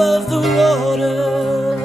above the water.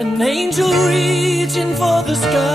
An angel reaching for the sky.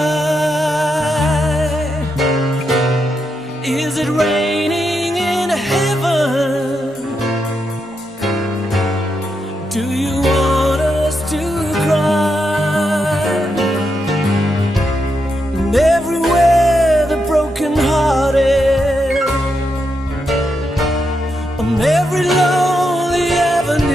Is it raining?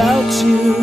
without you.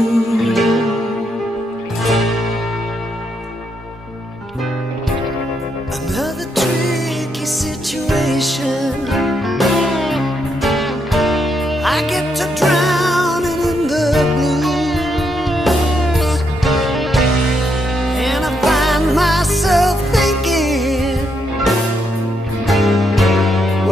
Another tricky situation. I get to drown.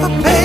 never pay